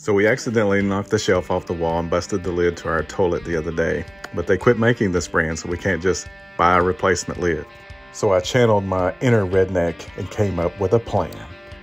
So we accidentally knocked the shelf off the wall and busted the lid to our toilet the other day. But they quit making this brand, so we can't just buy a replacement lid. So I channeled my inner redneck and came up with a plan.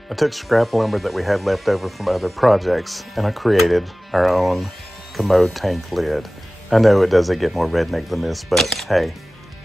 I took scrap lumber that we had left over from other projects and I created our own commode tank lid. I know it doesn't get more redneck than this, but hey,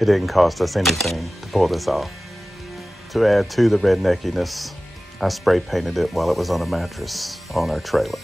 it didn't cost us anything to pull this off. To add to the redneckiness, I spray painted it while it was on a mattress on our trailer.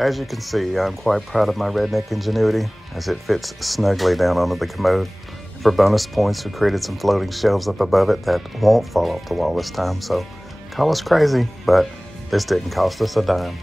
As you can see, I'm quite proud of my redneck ingenuity as it fits snugly down onto the commode. For bonus points, we created some floating shelves up above it that won't fall off the wall this time, so call us crazy, but this didn't cost us a dime.